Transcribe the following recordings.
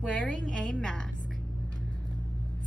Wearing a mask.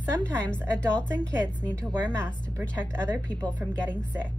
Sometimes adults and kids need to wear masks to protect other people from getting sick.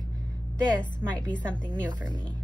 This might be something new for me.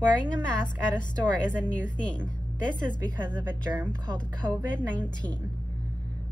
Wearing a mask at a store is a new thing. This is because of a germ called COVID-19.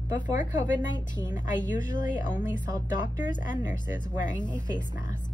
Before COVID-19, I usually only saw doctors and nurses wearing a face mask.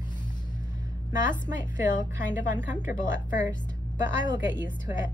Masks might feel kind of uncomfortable at first, but I will get used to it.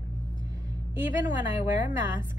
Even when I wear a mask,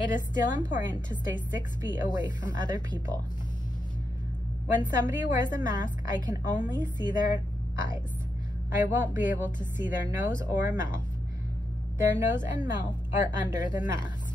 it is still important to stay six feet away from other people. When somebody wears a mask, I can only see their eyes. I won't be able to see their nose or mouth. Their nose and mouth are under the mask.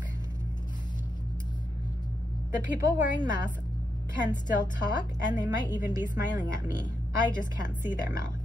The people wearing masks can still talk and they might even be smiling at me. I just can't see their mouth.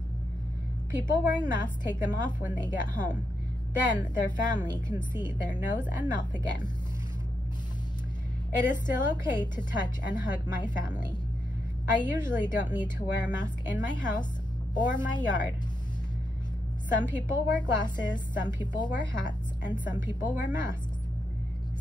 People wearing masks take them off when they get home. Then their family can see their nose and mouth again. It is still okay to touch and hug my family. I usually don't need to wear a mask in my house or my yard. Some people wear glasses, some people wear hats, and some people wear masks.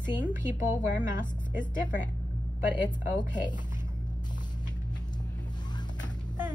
Seeing people wear masks is different, but it's okay.